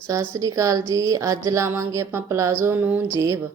ਸਤਿ ਸ੍ਰੀ ਅਕਾਲ ਜੀ, ਅੱਜ ਲਾਵਾਂਗੇ ਆਪਾਂ ਪਲਾਜ਼ੋ ਨੂੰ ਜੇਬ।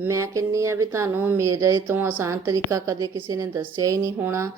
ਮੈਂ ਕਹਿੰਨੀ ਆ ਵੀ ਤੁਹਾਨੂੰ ਮੇਰੇ ਤੋਂ ਆਸਾਨ ਤਰੀਕਾ ਕਦੇ ਕਿਸੇ ਨੇ ਦੱਸਿਆ ਹੀ ਨਹੀਂ ਹੋਣਾ।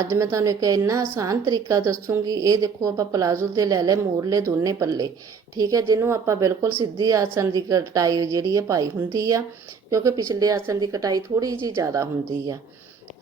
ਅੱਜ ਮੈਂ ਤੁਹਾਨੂੰ ਇੱਕ ਇੰਨਾ ਆਸਾਨ ਤਰੀਕਾ ਦੱਸੂਗੀ, ਇਹ ਦੇਖੋ ਆਪਾਂ ਪਲਾਜ਼ੋ ਦੇ ਲੈ ਲੈ ਮੋਰਲੇ ਦੋਨੇ ਪੱਲੇ। ਠੀਕ ਹੈ, ਜਿਹਨੂੰ ਆਪਾਂ ਬਿਲਕੁਲ ਸਿੱਧੀ ਆਸਨ ਦੀ ਕਟਾਈ ਜਿਹੜੀ ਹੈ ਪਾਈ ਹੁੰਦੀ ਆ, ਕਿਉਂਕਿ ਪਿਛਲੇ ਆਸਨ ਦੀ ਕਟਾਈ ਥੋੜੀ ਜਿਹੀ ਜ਼ਿਆਦਾ ਹੁੰਦੀ ਆ।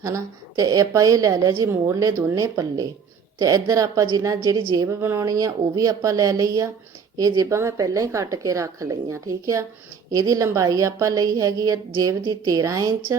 ਹਨਾ, ਤੇ ਆਪਾਂ ਇਹ ਲੈ ਲਿਆ ਜੀ ਮੋਰਲੇ ਦੋਨੇ ਪੱਲੇ। ਅਤੇ ਇੱਧਰ ਆਪਾਂ ਜਿੰਨਾ ਜਿਹੜੀ ਜੇਬ ਬਣਾਉਣੀ ਆ, ਉਹ ਵੀ ਆਪਾਂ ਲੈ ਲਈ ਆ। ਇਹ ਜੇਬਾਂ ਮੈਂ ਪਹਿਲਾਂ ਹੀ ਕੱਟ ਕੇ ਰੱਖ ਲਈਆਂ, ਠੀਕ ਆ? ਇਹਦੀ ਲੰਬਾਈ ਆਪਾਂ ਲਈ ਹੈਗੀ ਆ ਜੇਬ ਦੀ 13 ਇੰਚ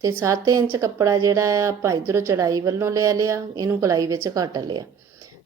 ਤੇ 7 ਇੰਚ ਕੱਪੜਾ ਜਿਹੜਾ ਆ, ਆਪਾਂ ਇਧਰੋਂ ਚੜਾਈ ਵੱਲੋਂ ਲੈ ਲਿਆ, ਇਹਨੂੰ ਗਲਾਈ ਵਿੱਚ ਕੱਟ ਲਿਆ।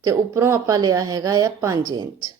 ਤੇ ਉੱਪਰੋਂ ਆਪਾਂ ਲਿਆ ਹੈਗਾ ਆ 5 ਇੰਚ,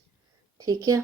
ਠੀਕ ਆ?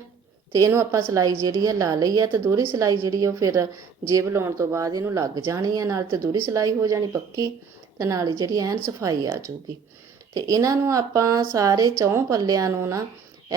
ਤੇ ਇਹਨੂੰ ਆਪਾਂ ਸਿਲਾਈ ਜਿਹੜੀ ਆ ਲਾ ਲਈ ਆ ਤੇ ਦੂਰੀ ਸਿਲਾਈ ਜਿਹੜੀ ਉਹ ਫਿਰ ਜੇਬ ਲਾਉਣ ਤੋਂ ਬਾਅਦ ਇਹਨੂੰ ਲੱਗ ਜਾਣੀ ਆ, ਨਾਲ ਤੇ ਦੂਰੀ ਸਿਲਾਈ ਹੋ ਜਾਣੀ ਪੱਕੀ ਤੇ ਨਾਲ ਹੀ ਜਿਹੜੀ ਐਨ ਸਫ਼ਾਈ ਆ ਜਾਊਗੀ। ਤੇ ਇਹਨਾਂ ਨੂੰ ਆਪਾਂ ਸਾਰੇ ਚੌਂ ਪੱਲਿਆਂ ਨੂੰ ਨਾ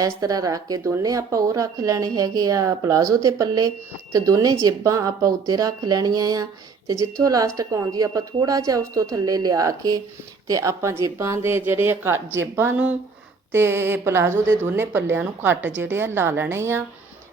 ਇਸ ਤਰ੍ਹਾਂ ਰੱਖ ਕੇ ਦੋਨੇ ਆਪਾਂ ਉਹ ਰੱਖ ਲੈਣੇ ਹੈਗੇ ਆ ਪਲਾਜ਼ੋ ਤੇ ਪੱਲੇ ਤੇ ਦੋਨੇ ਜੇਬਾਂ ਆਪਾਂ ਉੱਤੇ ਰੱਖ ਲੈਣੀਆਂ ਆ ਤੇ ਜਿੱਥੋਂ ਲਾਸਟਿਕ ਆਉਂਦੀ ਆਪਾਂ ਥੋੜਾ ਜਿਹਾ ਉਸ ਤੋਂ ਥੱਲੇ ਲਿਆ ਕੇ ਤੇ ਆਪਾਂ ਜੇਬਾਂ ਦੇ ਜਿਹੜੇ ਆ ਜੇਬਾਂ ਨੂੰ ਤੇ ਪਲਾਜ਼ੋ ਦੇ ਦੋਨੇ ਪੱਲਿਆਂ ਨੂੰ ਕੱਟ ਜਿਹੜੇ ਆ ਲਾ ਲੈਣੇ ਆ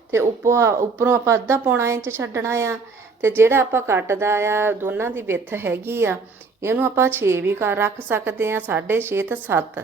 ਤੇ ਉੱਪਰ ਉੱਪਰੋਂ ਆਪਾਂ ਅੱਧਾ ਪੌਣਾ ਇੰਚ ਛੱਡਣਾ ਆ ਤੇ ਜਿਹੜਾ ਆਪਾਂ ਕੱਟਦਾ ਆ, ਦੋਨਾਂ ਦੀ ਵਿੱਥ ਹੈਗੀ ਆ, ਇਹਨੂੰ ਆਪਾਂ 6 ਵੀ ਕਰ ਰੱਖ ਸਕਦੇ ਆ 6.5 ਤੇ 7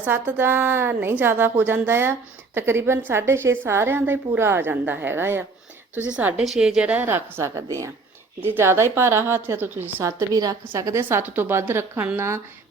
7 ਦਾ ਨਹੀਂ ਜ਼ਿਆਦਾ ਹੋ ਜਾਂਦਾ ਆ, ਤਕਰੀਬਨ 6.5 ਸਾਰਿਆਂ ਦਾ ਹੀ ਪੂਰਾ ਆ ਜਾਂਦਾ ਹੈਗਾ ਆ। ਤੁਸੀਂ 6.5 ਜਿਹੜਾ ਰੱਖ ਸਕਦੇ ਆ। ਜੇ ਜ਼ਿਆਦਾ ਹੀ ਭਾਰਾ ਹੱਥ ਹੈ ਤਾਂ ਤੁਸੀਂ 7 ਵੀ ਰੱਖ ਸਕਦੇ 7 ਤੋਂ ਵੱਧ ਰੱਖਣਾ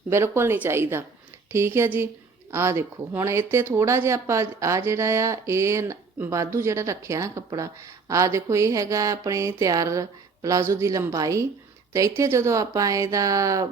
ਬਿਲਕੁਲ ਨਹੀਂ ਚਾਹੀਦਾ। ਠੀਕ ਹੈ ਜੀ? ਆ ਦੇਖੋ, ਹੁਣ ਇੱਥੇ ਥੋੜਾ ਜਿਹਾ ਆਪਾਂ ਆ ਜਿਹੜਾ ਆ, ਇਹ ਵਾਧੂ ਜਿਹੜਾ ਰੱਖਿਆ ਨਾ ਕੱਪੜਾ ਆ ਦੇਖੋ, ਇਹ ਹੈਗਾ ਆਪਣੇ ਤਿਆਰ ਪਲਾਜ਼ੋ ਦੀ ਲੰਬਾਈ ਤੇ ਇੱਥੇ ਜਦੋਂ ਆਪਾਂ ਇਹਦਾ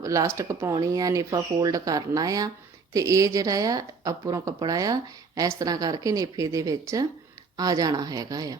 ਲਾਸਟਿਕ ਪਾਉਣੀ ਆ, ਨੇਫਾ ਫੋਲਡ ਕਰਨਾ ਆ ਤੇ ਇਹ ਜਿਹੜਾ ਆ, ਉੱਪਰੋਂ ਕੱਪੜਾ ਆ, ਇਸ ਤਰ੍ਹਾਂ ਕਰਕੇ ਨੇਫੇ ਦੇ ਵਿੱਚ ਆ ਜਾਣਾ ਹੈਗਾ ਆ।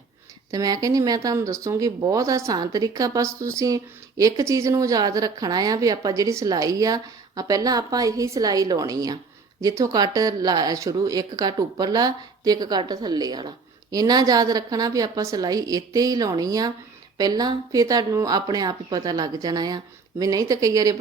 ਤੇ ਮੈਂ ਕਹਿੰਦੀ, ਮੈਂ ਤੁਹਾਨੂੰ ਦੱਸੂਗੀ, ਬਹੁਤ ਆਸਾਨ ਤਰੀਕਾ, ਬਸ ਤੁਸੀਂ ਇੱਕ ਚੀਜ਼ ਨੂੰ ਯਾਦ ਰੱਖਣਾ ਆ ਵੀ ਆਪਾਂ ਜਿਹੜੀ ਸਿਲਾਈ ਆ ਪਹਿਲਾਂ ਆਪਾਂ ਇਹੀ ਸਿਲਾਈ ਲਾਉਣੀ ਆ। ਜਿੱਥੋਂ ਕੱਟ ਲਾ- ਸ਼ੁਰੂ, ਇੱਕ ਕੱਟ ਉੱਪਰਲਾ ਤੇ ਇੱਕ ਕੱਟ ਥੱਲੇ ਵਾਲਾ। ਇੰਨਾ ਯਾਦ ਰੱਖਣਾ ਵੀ ਆਪਾਂ ਸਿਲਾਈ ਇੱਥੇ ਹੀ ਲਾਉਣੀ ਆ। ਪਹਿਲਾਂ ਫਿਰ ਤੁਹਾਨੂੰ ਆਪਣੇ ਆਪ ਹੀ ਪਤਾ ਲੱਗ ਜਾਣਾ ਆ। ਵੀ ਨਹੀਂ ਤਾਂ ਕਈ ਵਾਰੀ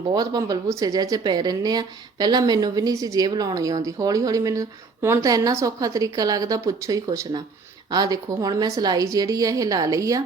ਬਹੁਤ ਭੰਬਲ ਭੁੱਸੇ ਜਿਹੇ 'ਚ ਪੈ ਰਹਿੰਦੇ ਆ। ਪਹਿਲਾਂ ਮੈਨੂੰ ਵੀ ਨਹੀਂ ਸੀ ਜੇਬ ਲਾਉਣੀ ਆਉਂਦੀ। ਹੌਲੀ ਹੌਲੀ ਮੈਨੂੰ, ਹੁਣ ਤਾਂ ਇੰਨਾ ਸੌਖਾ ਤਰੀਕਾ ਲੱਗਦਾ, ਪੁੱਛੋ ਹੀ ਕੁਛ ਨਾ। ਆਹ ਦੇਖੋ, ਹੁਣ ਮੈਂ ਸਿਲਾਈ ਜਿਹੜੀ ਆ, ਇਹ ਲਾ ਲਈ ਆ।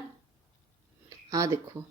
ਆਹ ਦੇਖੋ,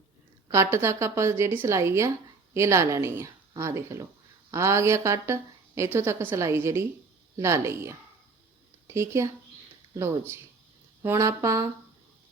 ਕੱਟ ਤੱਕ ਆਪਾਂ ਜਿਹੜੀ ਸਿਲਾਈ ਆ, ਇਹ ਲਾ ਲੈਣੀ ਆ। ਆਹ ਦੇਖ ਲਓ। ਆ ਗਿਆ ਕੱਟ। ਇੱਥੋਂ ਤੱਕ ਸਿਲਾਈ ਜਿਹੜੀ ਲਾ ਲਈ ਆ। ਠੀਕ ਆ? ਲਓ ਜੀ। ਹੁਣ ਆਪਾਂ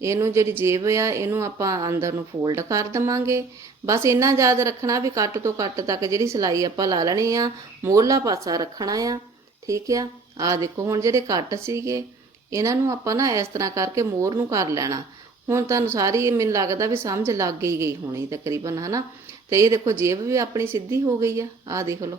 ਇਹਨੂੰ ਜਿਹੜੀ ਜੇਬ ਆ, ਇਹਨੂੰ ਆਪਾਂ ਅੰਦਰ ਨੂੰ ਫੋਲਡ ਕਰ ਦਵਾਂਗੇ। ਬਸ ਇੰਨਾ ਯਾਦ ਰੱਖਣਾ ਵੀ ਕੱਟ ਤੋਂ ਕੱਟ ਤੱਕ ਜਿਹੜੀ ਸਿਲਾਈ ਆਪਾਂ ਲਾ ਲੈਣੀ ਆ, ਮੋਹਲਾ ਪਾਸਾ ਰੱਖਣਾ ਆ। ਠੀਕ ਆ? ਆ ਦੇਖੋ, ਹੁਣ ਜਿਹੜੇ ਕੱਟ ਸੀਗੇ, ਇਹਨਾਂ ਨੂੰ ਆਪਾਂ ਨਾ ਇਸ ਤਰ੍ਹਾਂ ਕਰਕੇ ਮੋਰ ਨੂੰ ਕਰ ਲੈਣਾ। ਹੁਣ ਤੁਹਾਨੂੰ ਸਾਰੀ ਇਹ ਮੈਨੂੰ ਲੱਗਦਾ ਵੀ ਸਮਝ ਲੱਗ ਗਈ ਗਈ ਹੋਣੀ ਤਕਰੀਬਨ, ਹਨਾ? ਤੇ ਇਹ ਦੇਖੋ, ਜੇਬ ਵੀ ਆਪਣੀ ਸਿੱਧੀ ਹੋ ਗਈ ਆ। ਆ ਦੇਖ ਲਓ।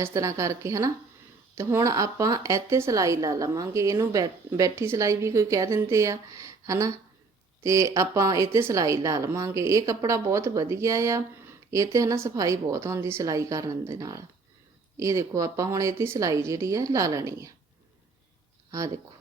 ਇਸ ਤਰ੍ਹਾਂ ਕਰਕੇ, ਹਨਾ? ਤੇ ਹੁਣ ਆਪਾਂ ਇੱਥੇ ਸਿਲਾਈ ਲਾ ਲਵਾਂਗੇ। ਇਹਨੂੰ ਬੈ- ਬੈਠੀ ਸਿਲਾਈ ਵੀ ਕੋਈ ਕਹਿ ਦਿੰਦੇ ਆ, ਹਨਾ? ਤੇ ਆਪਾਂ ਇੱਥੇ ਸਿਲਾਈ ਲਾ ਲਵਾਂਗੇ। ਇਹ ਕੱਪੜਾ ਬਹੁਤ ਵਧੀਆ ਆ। ਇਹ ਤੇ, ਹਨਾ, ਸਫ਼ਾਈ ਬਹੁਤ ਹੁੰਦੀ ਸਿਲਾਈ ਕਰਨ ਦੇ ਨਾਲ। ਇਹ ਦੇਖੋ, ਆਪਾਂ ਹੁਣ ਇਹਦੀ ਸਿਲਾਈ ਜਿਹੜੀ ਆ, ਲਾ ਲੈਣੀ ਆ। ਆ ਦੇਖੋ।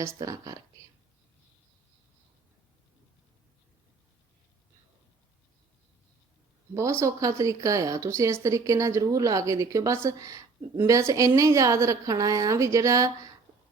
ਇਸ ਤਰ੍ਹਾਂ ਕਰਕੇ। ਬਹੁਤ ਸੌਖਾ ਤਰੀਕਾ ਆ। ਤੁਸੀਂ ਇਸ ਤਰੀਕੇ ਨਾਲ ਜ਼ਰੂਰ ਲਾ ਕੇ ਦੇਖਿਓ। ਬਸ ਬਸ ਇੰਨੇ ਹੀ ਯਾਦ ਰੱਖਣਾ ਆ ਵੀ ਜਿਹੜਾ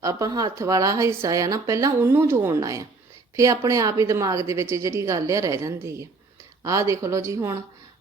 ਆਪਾਂ ਹੱਥ ਵਾਲਾ ਹਿੱਸਾ ਆ ਨਾ, ਪਹਿਲਾਂ ਉਹਨੂੰ ਜੋੜਨਾ ਆ। ਫਿਰ ਆਪਣੇ ਆਪ ਹੀ ਦਿਮਾਗ ਦੇ ਵਿੱਚ ਜਿਹੜੀ ਗੱਲ ਆ, ਰਹਿ ਜਾਂਦੀ ਆ। ਆਹ ਦੇਖ ਲਓ ਜੀ ਹੁਣ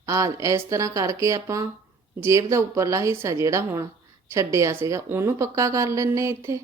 ਆ ਇਸ ਤਰ੍ਹਾਂ ਕਰਕੇ ਆਪਾਂ ਜੇਬ ਦਾ ਉੱਪਰਲਾ ਹਿੱਸਾ ਜਿਹੜਾ ਹੁਣ ਛੱਡਿਆ ਸੀਗਾ, ਉਹਨੂੰ ਪੱਕਾ ਕਰ ਲੈਣੇ ਇੱਥੇ।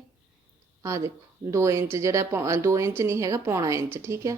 ਆ ਦੇਖੋ 2 ਇੰਚ ਜਿਹੜਾ 2 ਇੰਚ ਨਹੀਂ ਹੈਗਾ, ਪੌਣਾ ਇੰਚ, ਠੀਕ ਹੈ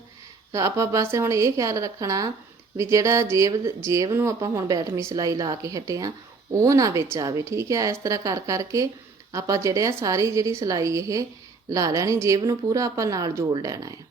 ਆਪਾਂ ਬਸ ਹੁਣ ਇਹ ਖਿਆਲ ਰੱਖਣਾ ਵੀ ਜਿਹੜਾ ਜੇਬ ਜੇਬ ਨੂੰ ਆਪਾਂ ਹੁਣ ਬੈਠਵੀਂ ਸਿਲਾਈ ਲਾ ਕੇ ਹਟੇ ਆ, ਉਹ ਨਾ ਵਿੱਚ ਆਵੇ, ਠੀਕ ਹੈ? ਇਸ ਤਰ੍ਹਾਂ ਕਰ, ਕਰਕੇ ਆਪਾਂ ਜਿਹੜੇ ਆ ਸਾਰੀ ਜਿਹੜੀ ਸਿਲਾਈ ਇਹ ਲਾ ਲੈਣੀ, ਜੇਬ ਨੂੰ ਪੂਰਾ ਆਪਾਂ ਨਾਲ ਜੋੜ ਲੈਣਾ ਹੈ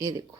ਇਹ ਦੇਖੋ।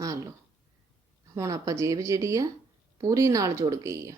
ਆ ਲਓ। ਹੁਣ ਆਪਾਂ ਜੇਬ ਜਿਹੜੀ ਆ, ਪੂਰੀ ਨਾਲ ਜੁੜ ਗਈ ਆ।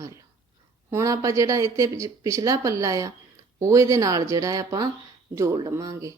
ਆ ਲਓ। ਹੁਣ ਆਪਾਂ ਜਿਹੜਾ ਇੱਥੇ ਪਿਛ- ਪਿਛਲਾ ਪੱਲਾ ਆ, ਉਹ ਇਹਦੇ ਨਾਲ ਜਿਹੜਾ ਆਪਾਂ ਜੋੜ ਲਵਾਂਗੇ।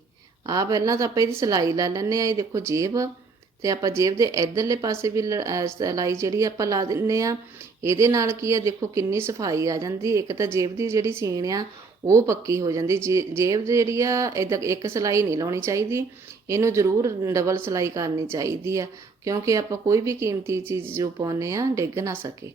ਆ ਪਹਿਲਾਂ ਤਾਂ ਆਪਾਂ ਇਹਦੀ ਸਿਲਾਈ ਲਾ ਲੈਂਦੇ ਆ ਇਹ ਦੇਖੋ ਜੇਬ। ਤੇ ਆਪਾਂ ਜੇਬ ਦੇ ਇਧਰਲੇ ਪਾਸੇ ਵੀ ਲ- ਜਿਹੜੀ ਆਪਾਂ ਲਾ ਦਿੰਨੇ ਆ ਇਹਦੇ ਨਾਲ ਕੀ ਆ, ਦੇਖੋ ਕਿੰਨੀ ਸਫ਼ਾਈ ਆ ਜਾਂਦੀ, ਇੱਕ ਤਾਂ ਜੇਬ ਦੀ ਜਿਹੜੀ ਸੀਣ ਆ, ਉਹ ਪੱਕੀ ਹੋ ਜਾਂਦੀ। ਜੇ- ਜੇਬ ਜਿਹੜੀ ਆ ਇਦਾਂ ਇੱਕ ਸਿਲਾਈ ਨਹੀਂ ਲਾਉਣੀ ਚਾਹੀਦੀ, ਇਹਨੂੰ ਜ਼ਰੂਰ ਡਬਲ ਸਿਲਾਈ ਕਰਨੀ ਚਾਹੀਦੀ ਆ, ਕਿਉਂਕਿ ਆਪਾਂ ਕੋਈ ਵੀ ਕੀਮਤੀ ਚੀਜ਼ ਜੋ ਪਾਉਂਦੇ ਆ ਡਿੱਗ ਨਾ ਸਕੇ।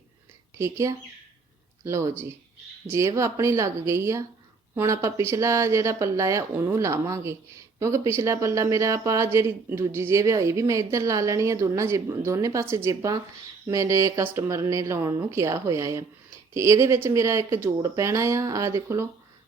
ਠੀਕ ਆ? ਲਓ ਜੀ, ਜੇਬ ਆਪਣੀ ਲੱਗ ਗਈ ਆ। ਹੁਣ ਆਪਾਂ ਪਿਛਲਾ ਜਿਹੜਾ ਪੱਲਾ ਆ, ਉਹਨੂੰ ਲਾਵਾਂਗੇ। ਕਿਉਂਕਿ ਪਿਛਲਾ ਪੱਲਾ ਮੇਰਾ ਆਪਾਂ ਜਿਹੜੀ ਦੂਜੀ ਜੇਬ ਆ, ਇਹ ਵੀ ਮੈਂ ਇੱਧਰ ਲਾ ਲੈਣੀ ਆ। ਦੋਨਾਂ ਜੇਬ, ਦੋਨੇ ਪਾਸੇ ਜੇਬਾਂ ਮੇਰੇ ਕਸਟਮਰ ਨੇ ਲਾਉਣ ਨੂੰ ਕਿਹਾ ਹੋਇਆ ਆ। ਤੇ ਇਹਦੇ ਵਿੱਚ ਮੇਰਾ ਇੱਕ ਜੋੜ ਪੈਣਾ ਆ। ਆ ਦੇਖ ਲਓ,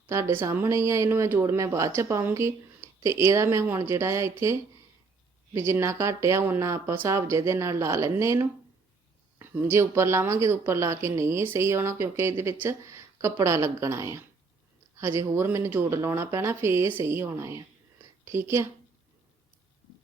ਤੁਹਾਡੇ ਸਾਹਮਣੇ ਹੀ ਆ, ਇਹਨੂੰ ਮੈਂ ਜੋੜ ਮੈਂ ਬਾਅਦ ਚ ਪਾਉਂਗੀ। ਤੇ ਇਹਦਾ ਮੈਂ ਹੁਣ ਜਿਹੜਾ ਆ, ਇੱਥੇ ਵੀ ਜਿੰਨਾ ਘੱਟ ਆ ਉਹਨਾਂ ਆਪਾਂ ਹਿਸਾਬ ਜਿਹਦੇ ਨਾਲ ਲਾ ਲੈਣੇ ਇਹਨੂੰ। ਜੇ ਉੱਪਰ ਲਾਵਾਂਗੇ, ਤਾਂ ਉੱਪਰ ਲਾ ਕੇ ਨਹੀਂ ਇਹ ਸਹੀ ਆਉਣਾ, ਕਿਉਂਕਿ ਇਹਦੇ ਵਿੱਚ ਕੱਪੜਾ ਲੱਗਣਾ ਆ। ਹਜੇ ਹੋਰ ਮੈਨੂੰ ਜੋੜ ਲਾਉਣਾ ਪੈਣਾ, ਫੇਰ ਇਹ ਸਹੀ ਆਉਣਾ ਆ। ਠੀਕ ਆ?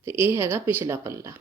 ਤੇ ਇਹ ਹੈਗਾ ਪਿਛਲਾ ਪੱਲਾ।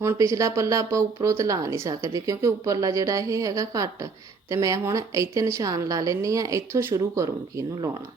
ਹੁਣ ਪਿਛਲਾ ਪੱਲਾ ਆਪਾਂ ਉੱਪਰੋਂ ਤੇ ਲਾ ਨਹੀਂ ਸਕਦੇ, ਕਿਉਂਕਿ ਉੱਪਰਲਾ ਜਿਹੜਾ ਇਹ ਹੈਗਾ ਘੱਟ। ਤੇ ਮੈਂ ਹੁਣ ਇੱਥੇ ਨਿਸ਼ਾਨ ਲਾ ਲੈਣੀ ਆ, ਇੱਥੋਂ ਸ਼ੁਰੂ ਕਰੂੰਗੀ ਇਹਨੂੰ ਲਾਉਣਾ।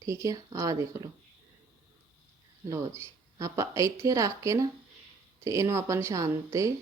ਠੀਕ ਹੈ ਆਹ ਦੇਖ ਲਓ। ਲਓ ਜੀ, ਆਪਾਂ ਇੱਥੇ ਰੱਖ ਕੇ ਨਾ, ਤੇ ਇਹਨੂੰ ਆਪਾਂ ਨਿਸ਼ਾਨ ਤੇ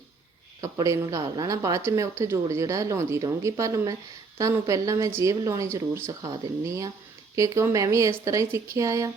ਕੱਪੜੇ ਨੂੰ ਲਾ ਲੈਣਾ ਬਾਅਦ ਚ ਮੈਂ ਉੱਥੇ ਜੋੜ ਜਿਹੜਾ ਲਾਉਂਦੀ ਰਹੂੰਗੀ, ਪਰ ਮੈਂ ਤੁਹਾਨੂੰ ਪਹਿਲਾਂ ਮੈਂ ਜੇਬ ਲਾਉਣੀ ਜ਼ਰੂਰ ਸਿਖਾ ਦਿੰਨੀ ਆ ਕਿ ਕਿਉਂ ਮੈਂ ਵੀ ਇਸ ਤਰ੍ਹਾਂ ਹੀ ਸਿੱਖਿਆ ਆ,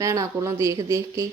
ਭੈਣਾਂ ਕੋਲੋਂ ਦੇਖ ਦੇਖ ਕੇ। ਹੀ।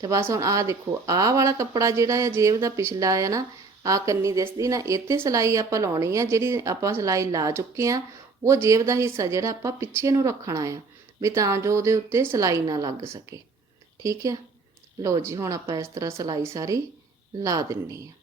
ਤੇ ਬਸ ਹੁਣ ਆਹ ਦੇਖੋ, ਆਹ ਵਾਲਾ ਕੱਪੜਾ ਜਿਹੜਾ ਆ ਜੇਬ ਦਾ ਪਿਛਲਾ ਆ ਨਾ ਆ ਕੰਨੀ ਦਿਸਦੀ ਨਾ, ਇੱਥੇ ਸਲਾਈ ਆਪਾਂ ਲਾਉਣੀ ਆ, ਜਿਹੜੀ ਆਪਾਂ ਸਲਾਈ ਲਾ ਚੁੱਕੇ ਆ, ਉਹ ਜੇਬ ਦਾ ਹਿੱਸਾ ਜਿਹੜਾ ਆਪਾਂ ਪਿੱਛੇ ਨੂੰ ਰੱਖਣਾ ਆ, ਵੀ ਤਾਂ ਜੋ ਉਹਦੇ ਉੱਤੇ ਸਲਾਈ ਨਾ ਲੱਗ ਸਕੇ। ਠੀਕ ਹੈ ਲਓ ਜੀ, ਹੁਣ ਆਪਾਂ ਇਸ ਤਰ੍ਹਾਂ ਸਲਾਈ ਸਾਰੀ ਲਾ ਦਿੰਨੀ ਆ।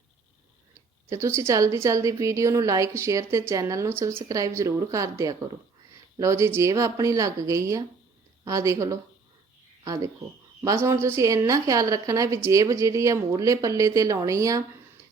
ਤੇ ਤੁਸੀਂ ਚਲਦੀ ਚਲਦੀ ਵੀਡੀਓ ਨੂੰ ਲਾਈਕ ਸ਼ੇਅਰ ਤੇ ਚੈਨਲ ਨੂੰ ਸਬਸਕ੍ਰਾਈਬ ਜ਼ਰੂਰ ਕਰ ਦਿਆ ਕਰੋ। ਲਓ ਜੀ, ਜੇਬ ਆਪਣੀ ਲੱਗ ਗਈ ਆ। ਆ ਦੇਖ ਲਓ ਆ ਦੇਖੋ। ਬਸ ਹੁਣ ਤੁਸੀਂ ਇੰਨਾ ਖਿਆਲ ਰੱਖਣਾ ਵੀ ਜੇਬ ਜਿਹੜੀ ਆ ਮੂਰਲੇ ਪੱਲੇ ਤੇ ਲਾਉਣੀ ਆ,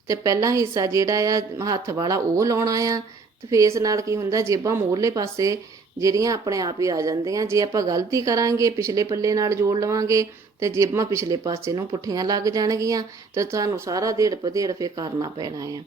ਤੇ ਪਹਿਲਾ ਹਿੱਸਾ ਜਿਹੜਾ ਆ ਹੱਥ ਵਾਲਾ ਉਹ ਲਾਉਣਾ ਆ, ਤੇ ਫੇਸ ਨਾਲ ਕੀ ਹੁੰਦਾ, ਜੇਬਾਂ ਮੂਰਲੇ ਪਾਸੇ ਜਿਹੜੀਆਂ ਆਪਣੇ ਆਪ ਹੀ ਆ ਜਾਂਦੀਆਂ। ਜੇ ਆਪਾਂ ਗਲਤੀ ਕਰਾਂਗੇ, ਪਿਛਲੇ ਪੱਲੇ ਨਾਲ ਜੋੜ ਲਵਾਂਗੇ, ਤੇ ਜੇਬਾਂ ਪਿਛਲੇ ਪਾਸੇ ਨੂੰ ਪੁੱਠੀਆਂ ਲੱਗ ਜਾਣਗੀਆਂ, ਤੇ ਤੁਹਾਨੂੰ ਸਾਰਾ ਢੇੜ ਪਧੇੜ ਫੇ ਕਰਨਾ ਪੈਣਾ ਆ।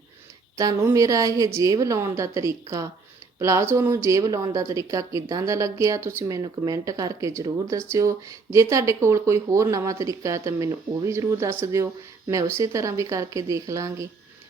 ਤੁਹਾਨੂੰ ਮੇਰਾ ਇਹ ਜੇਬ ਲਾਉਣ ਦਾ ਤਰੀਕਾ, ਪਲਾਜ਼ੋ ਨੂੰ ਜੇਬ ਲਾਉਣ ਦਾ ਤਰੀਕਾ ਕਿੱਦਾਂ ਦਾ ਲੱਗਿਆ, ਤੁਸੀਂ ਮੈਨੂੰ ਕਮੈਂਟ ਕਰਕੇ ਜ਼ਰੂਰ ਦੱਸਿਓ। ਜੇ ਤੁਹਾਡੇ ਕੋਲ ਕੋਈ ਹੋਰ ਨਵਾਂ ਤਰੀਕਾ ਹੈ ਤਾਂ ਮੈਨੂੰ ਉਹ ਵੀ ਜ਼ਰੂਰ ਦੱਸ ਦਿਓ। ਮੈਂ ਉਸੇ ਤਰ੍ਹਾਂ ਵੀ ਕਰਕੇ ਦੇਖ ਲਾਂਗੀ।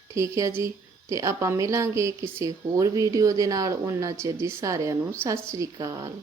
ਠੀਕ ਹੈ ਜੀ। ਤੇ ਆਪਾਂ ਮਿਲਾਂਗੇ ਕਿਸੇ ਹੋਰ ਵੀਡੀਓ ਦੇ ਨਾਲ। ਉਹਨਾਂ ਚਿਰ ਜੀ ਸਾਰਿਆਂ ਨੂੰ ਸਤਿ ਸ੍ਰੀ ਅਕਾਲ।